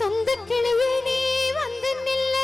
சொந்த கிளியே நீ வந்து நில்ல.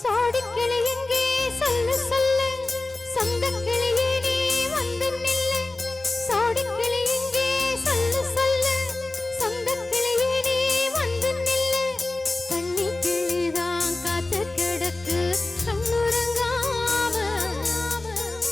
சாடி கிளி எங்கே சொல்லு சொல்லு. சொந்த கிளியே நீ வந்து நில்ல. சாடி கிளி எங்கே சொல்லு சொல்லு. சொந்த கிளியே நீ வந்து நில்ல. தண்ணி கிளிதான் காத்து கிடக்கு. கண்ணுறங்காம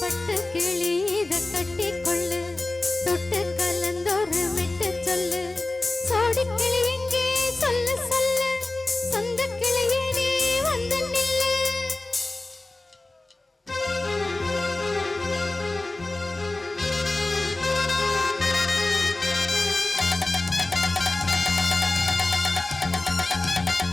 பட்டு கிளி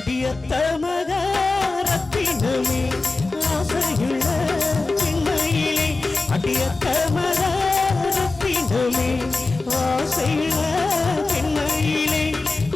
அடிய தமக ரத்தினமே ஆசையுள்ள பெண்மையிலே அடிய தமக ரத்தினமே ஆசையுள்ள பெண்மையிலே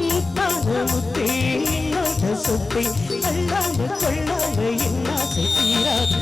முத்தான முத்தே என்னோட சொத்தை அல்லாம கொள்ளாம என்ன செய்கிறார்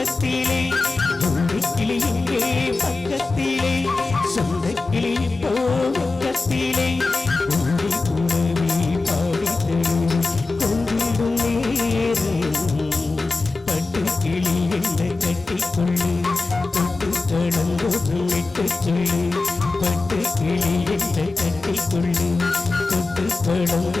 கட்டிக்கொள்ளு தொட்டு கடந்தோடு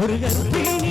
ஒரு கர்ப்பிணிய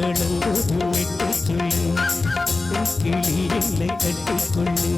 தொட்டு கடந்தொரு வெட்டு கட்டிக்கொள்ளு.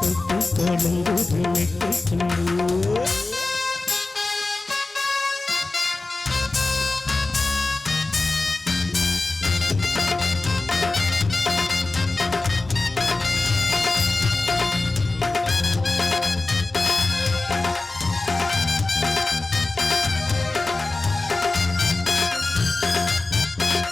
தொட்டு கடந்தொரு வெட்டு